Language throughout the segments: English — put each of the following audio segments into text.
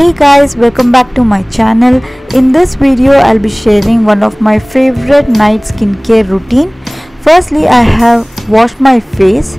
Hey guys, welcome back to my channel. In this video, I'll be sharing one of my favorite night skincare routine. Firstly, I have washed my face,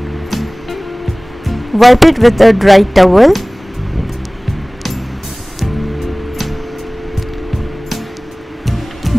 wipe it with a dry towel.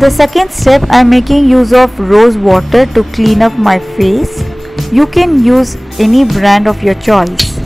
The second step, I'm making use of rose water to clean up my face. You can use any brand of your choice.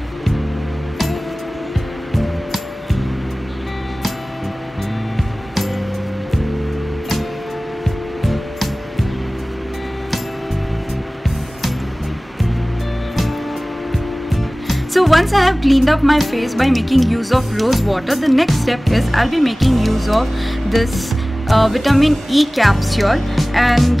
Once I have cleaned up my face by making use of rose water, the next step is I'll be making use of this uh, vitamin E capsule and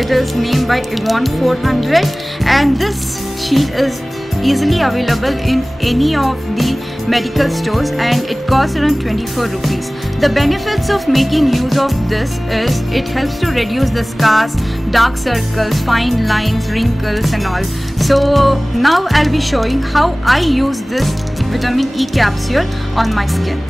it is named by Evion 400 and this sheet is easily available in any of the medical stores and it costs around 24 rupees. The benefits of making use of this is it helps to reduce the scars, dark circles, fine lines, wrinkles and all. So now I'll be showing how I use this vitamin E capsule on my skin.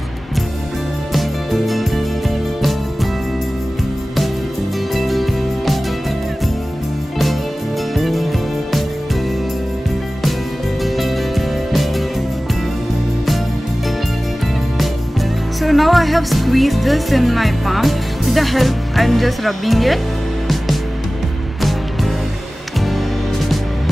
So now I have squeezed this in my palm. With the help, I'm just rubbing it.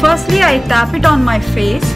Firstly, I tap it on my face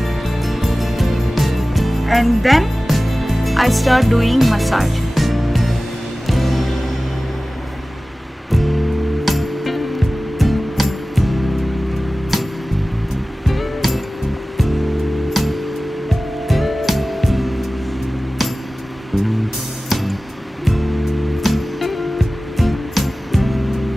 and then I start doing massage.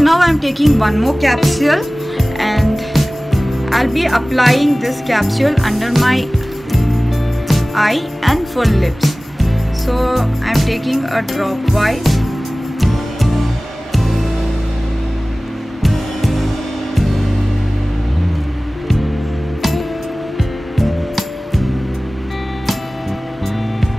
Now I'm taking one more capsule and I'll be applying this capsule under my eye and for lips. So I'm taking a drop wise.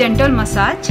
Gentle massage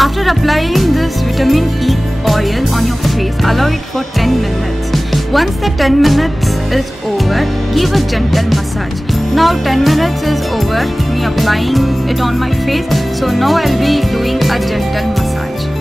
after applying this vitamin E oil on your face, allow it for 10 minutes. Once the 10 minutes is over, give a gentle massage. Now 10 minutes is over, me applying it on my face. So now I'll be doing a gentle massage.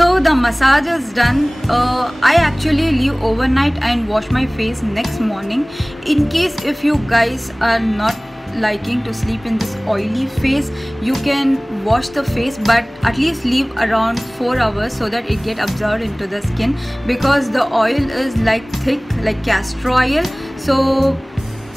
So the massage is done. Uh, I actually leave overnight and wash my face next morning in case if you guys are not liking to sleep in this oily face you can wash the face but at least leave around 4 hours so that it get absorbed into the skin because the oil is like thick like castor oil. So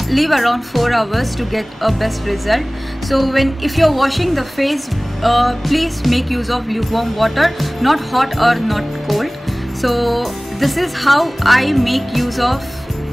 leave around 4 hours to get a best result. So when if you're washing the face uh, please make use of lukewarm water not hot or not cold. So this is how I make use of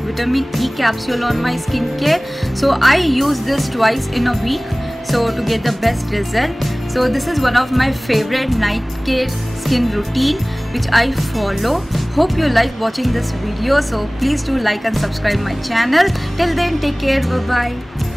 vitamin E capsule on my skincare. So I use this twice in a week so to get the best result. So this is one of my favorite night care skin routine which I follow. Hope you like watching this video so please do like and subscribe my channel. Till then take care. Bye bye